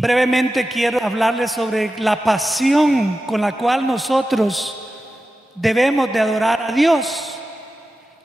Brevemente quiero hablarles sobre la pasión con la cual nosotros debemos de adorar a Dios.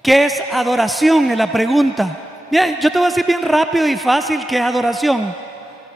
¿Qué es adoración? Es la pregunta. Bien, yo te voy a decir bien rápido y fácil qué es adoración.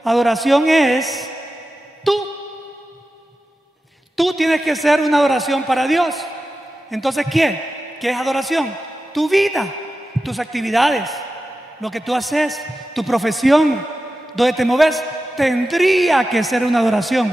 Adoración es tú. Tú tienes que ser una adoración para Dios. Entonces, ¿qué? ¿Qué es adoración? Tu vida, tus actividades, lo que tú haces, tu profesión, donde te mueves, tendría que ser una adoración.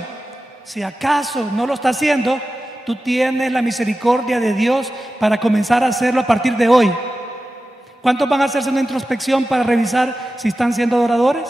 Si acaso no lo está haciendo, tú tienes la misericordia de Dios para comenzar a hacerlo a partir de hoy. ¿Cuántos van a hacerse una introspección para revisar si están siendo adoradores?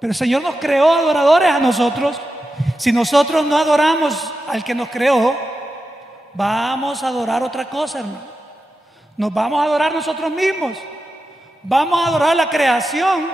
Pero el Señor nos creó adoradores a nosotros. Si nosotros no adoramos al que nos creó, vamos a adorar otra cosa, hermano. Nos vamos a adorar nosotros mismos. Vamos a adorar la creación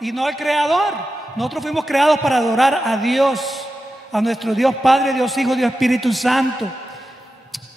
y no al creador. Nosotros fuimos creados para adorar a Dios, a nuestro Dios Padre, Dios Hijo, Dios Espíritu Santo.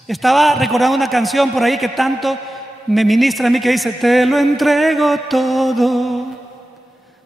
Estaba recordando una canción por ahí que tanto me ministra a mí que dice, te lo entrego todo,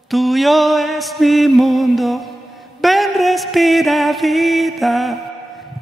tuyo es mi mundo, ven respira vida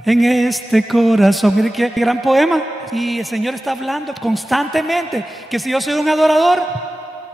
en este corazón. Mire qué gran poema. Y el Señor está hablando constantemente que si yo soy un adorador,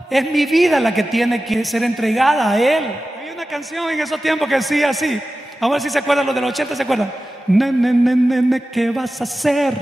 es mi vida la que tiene que ser entregada a Él. Hay una canción en esos tiempos que decía así. Vamos a si se acuerdan, los de los 80 se acuerdan. Nene, ¿qué vas a hacer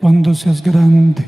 cuando seas grande?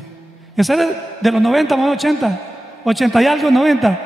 Ese es de los 90, más 80. 80 y algo, 90.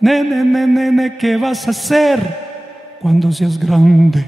Nene, nene, nene, ¿qué vas a hacer cuando seas grande?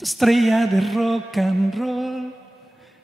Estrella de rock and roll.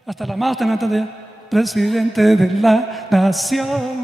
Hasta la mano están cantando. Presidente de la nación.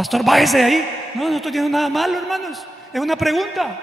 Pastor, váyase de ahí. No, no estoy diciendo nada malo, hermanos. Es una pregunta.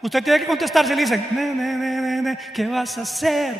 Usted tiene que contestarse. Le dicen, ne, ne, ¿qué vas a hacer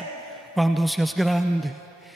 cuando seas grande?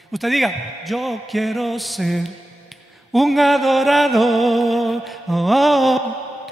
Usted diga, yo quiero ser un adorador. Oh, oh,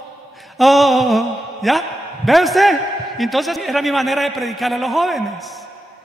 oh, oh. ¿Ya? ¿Ve usted? Entonces era mi manera de predicar a los jóvenes.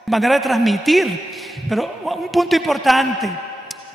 Manera de transmitir. Pero un punto importante.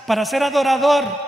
Para ser adorador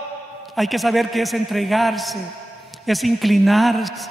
hay que saber que es entregarse, es inclinarse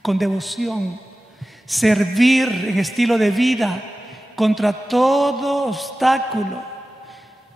con devoción, servir en estilo de vida contra todo obstáculo,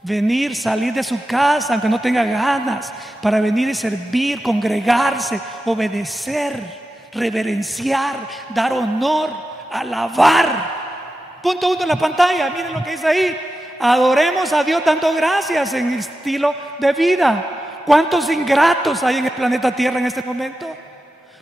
venir, salir de su casa aunque no tenga ganas, para venir y servir, congregarse, obedecer, reverenciar, dar honor, alabar. Punto uno en la pantalla, miren lo que dice ahí. Adoremos a Dios dando gracias en estilo de vida. ¿Cuántos ingratos hay en el planeta Tierra en este momento?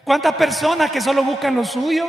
¿Cuántas personas que solo buscan lo suyo?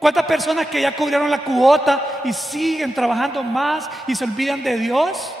¿Cuántas personas que ya cubrieron la cuota y siguen trabajando más y se olvidan de Dios?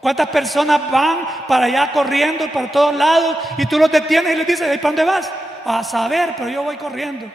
¿Cuántas personas van para allá corriendo para todos lados y tú los detienes y les dices, ¿para dónde vas? A saber, pero yo voy corriendo.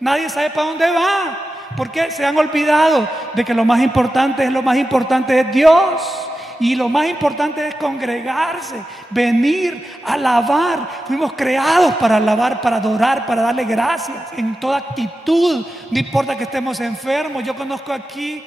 Nadie sabe para dónde va. Porque se han olvidado de que lo más importante es lo más importante es Dios. Y lo más importante es congregarse, venir, alabar. Fuimos creados para alabar, para adorar, para darle gracias en toda actitud. No importa que estemos enfermos. Yo conozco aquí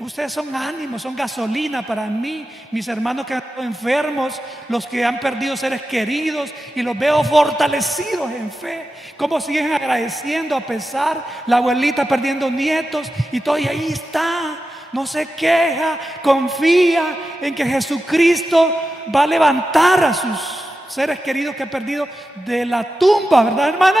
Ustedes son ánimos, son gasolina para mí, mis hermanos que han estado enfermos, los que han perdido seres queridos y los veo fortalecidos en fe. Cómo siguen agradeciendo a pesar, la abuelita perdiendo nietos y todo, y ahí está no se queja, confía en que Jesucristo va a levantar a sus seres queridos que ha perdido de la tumba, ¿verdad, hermana?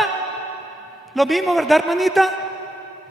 Lo mismo, ¿verdad, hermanita?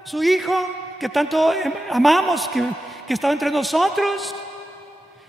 Su hijo, que tanto amamos, que, que estaba entre nosotros.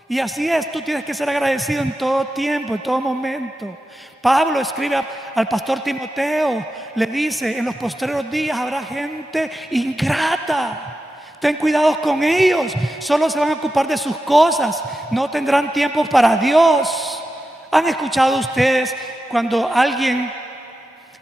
Y así es, tú tienes que ser agradecido en todo tiempo, en todo momento. Pablo escribe al pastor Timoteo, le dice, en los postreros días habrá gente ingrata Ten cuidado con ellos. Solo se van a ocupar de sus cosas. No tendrán tiempo para Dios. ¿Han escuchado ustedes cuando alguien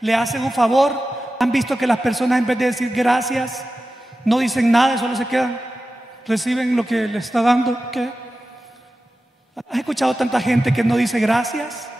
le hace un favor? ¿Han visto que las personas en vez de decir gracias, no dicen nada, solo se quedan? Reciben lo que le está dando. ¿Qué? ¿Han escuchado tanta gente que no dice gracias?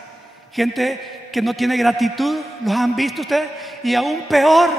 Gente que no tiene gratitud. ¿Los han visto ustedes? Y aún peor,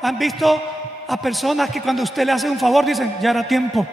han visto a personas que cuando usted le hace un favor dicen, ya era tiempo,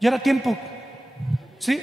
ya era tiempo, ¿sí?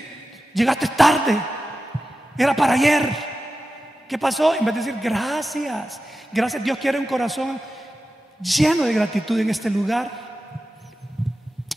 Llegaste tarde, era para ayer. ¿Qué pasó? En vez de decir gracias, gracias, Dios quiere un corazón lleno de gratitud en este lugar.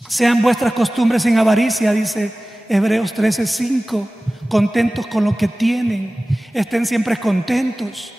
Sean vuestras costumbres sin avaricia, dice Hebreos 13:5, contentos con lo que tienen, estén siempre contentos.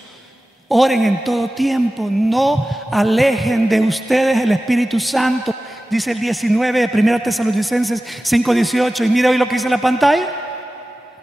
Oren en todo tiempo, no alejen de ustedes el Espíritu Santo, dice el 19 de 1 Tesalonicenses 5:18. Y mire hoy lo que dice la pantalla.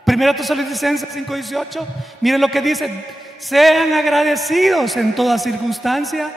1 Tesalonicenses 5:18. Miren lo que dice, sean agradecidos en toda circunstancia,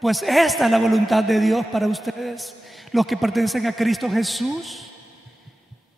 pues esta es la voluntad de Dios para ustedes, los que pertenecen a Cristo Jesús.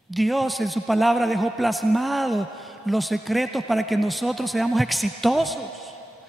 Dios en su palabra dejó plasmado los secretos para que nosotros seamos exitosos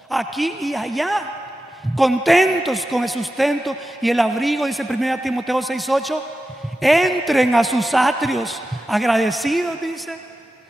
aquí y allá, contentos con el sustento y el abrigo, dice 1 Timoteo 6:8, entren a sus atrios agradecidos, dice,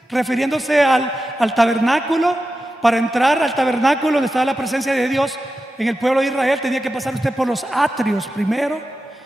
refiriéndose al, al tabernáculo, para entrar al tabernáculo donde estaba la presencia de Dios en el pueblo de Israel, tenía que pasar usted por los atrios primero.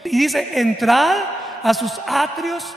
Y dice, entrad a sus atrios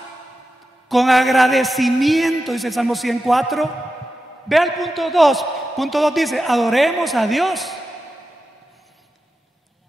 con agradecimiento, dice el Salmo 104 Ve al punto 2. Punto 2 dice, adoremos a Dios.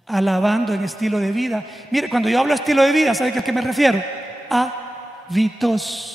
Alabando en estilo de vida. Mire, cuando yo hablo estilo de vida, ¿sabe a qué me refiero? Hábitos.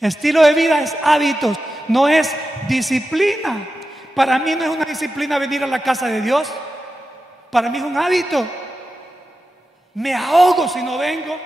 Estilo de vida es hábitos, no es disciplina. Para mí no es una disciplina venir a la casa de Dios. Para mí es un hábito. Me ahogo si no vengo.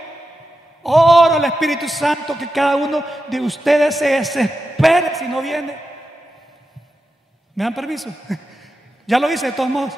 Oro al Espíritu Santo que cada uno de ustedes se desespere si no viene. ¿Me dan permiso? Ya lo hice de todos modos.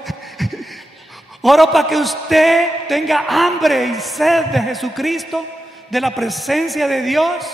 Oro para que usted tenga hambre y sed de Jesucristo, de la presencia de Dios.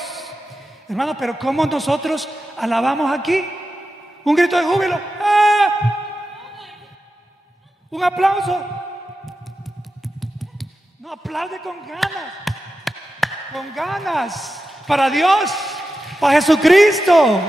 Hermano, pero ¿cómo nosotros alabamos aquí? Un grito de júbilo. ¡Ah! Un aplauso. No aplaude con ganas con ganas para Dios, para Jesucristo.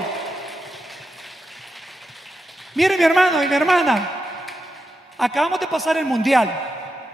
Mire mi hermano y mi hermana, acabamos de pasar el mundial.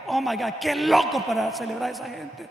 Oh my God, qué loco para celebrar a esa gente.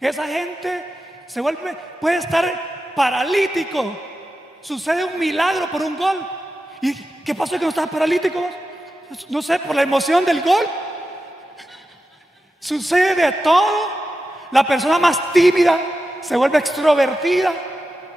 Esa gente se vuelve, puede estar paralítico. Sucede un milagro por un gol. ¿Y qué pasó que no estaba paralítico? No sé, por la emoción del gol. Sucede de todo. La persona más tímida se vuelve extrovertida.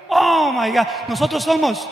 Oh my God. Nosotros somos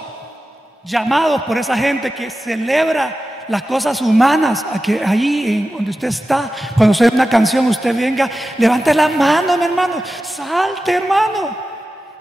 llamados por esa gente que celebra las cosas humanas. A que ahí donde usted está, cuando se una canción, usted venga, levante la mano, mi hermano. Salte, hermano.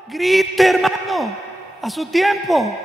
Grite, hermano. A su tiempo.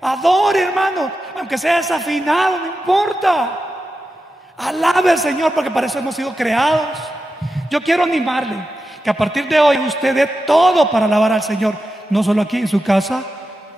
Adore, hermano. Aunque sea desafinado, no importa. Alabe al Señor porque para eso hemos sido creados. Yo quiero animarle que a partir de hoy usted dé todo para alabar al Señor, no solo aquí en su casa,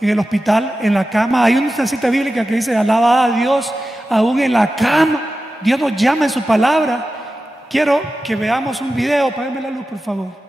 en el hospital, en la cama. Hay una cita bíblica que dice, alaba a Dios aún en la cama. Dios nos llama en su palabra. Quiero que veamos un video. Págame la luz, por favor.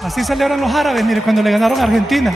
Así celebran los árabes, mire, cuando le ganaron a Argentina.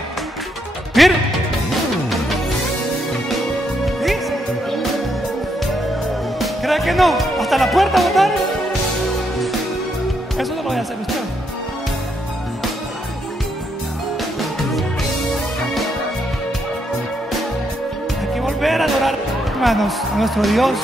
Mire. Hay que volver a adorar, hermanos, a nuestro Dios.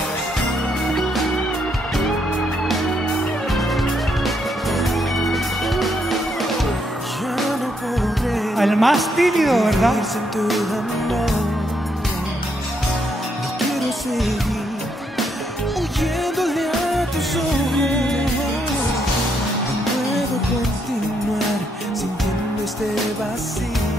Al más tímido, ¿verdad?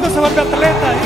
Mundo se atleta ahí.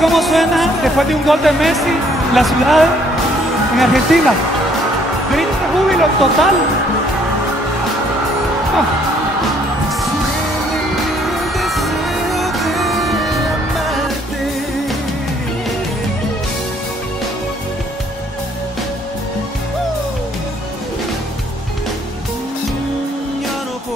cómo suena después de un gol de Messi la ciudad en Argentina júbilo total. Ah.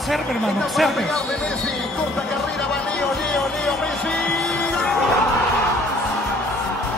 Observe, hermano, observe.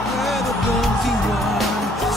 Puedo continuar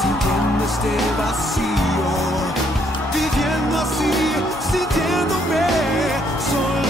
sintiendo este vacío, viviendo así, sintiéndome solo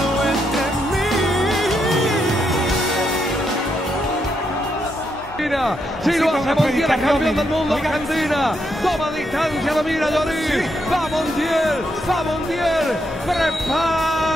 Si lo hace Montiel, es campeón del mundo. Argentina. Toma distancia, lo mira Lloris. Va Montiel. Va Montiel. Prepara.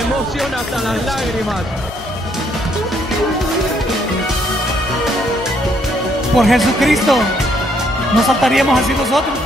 Emociona hasta las lágrimas. Por Jesucristo, no saltaríamos así nosotros.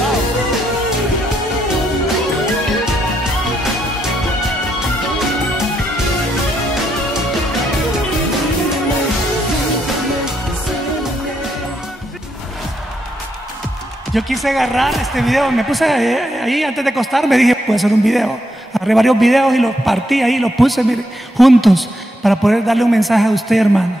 Yo quise agarrar este video, me puse eh, ahí antes de acostarme, dije, puede hacer un video. Agarré varios videos y los partí ahí, los puse mire, juntos para poder darle un mensaje a usted, hermano.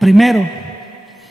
Primero,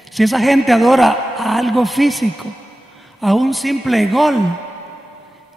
si esa gente adora a algo físico, a un simple gol,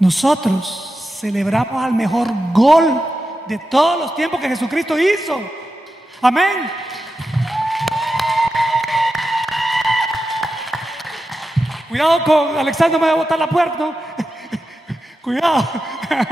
nosotros celebramos al mejor gol de todos los tiempos que Jesucristo hizo. Amén. Cuidado con Alexander, me va a botar la puerta. ¿no? Cuidado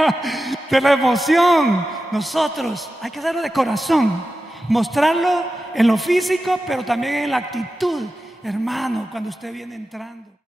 de la emoción. Nosotros hay que hacerlo de corazón, mostrarlo en lo físico, pero también en la actitud. Hermano, cuando usted viene entrando.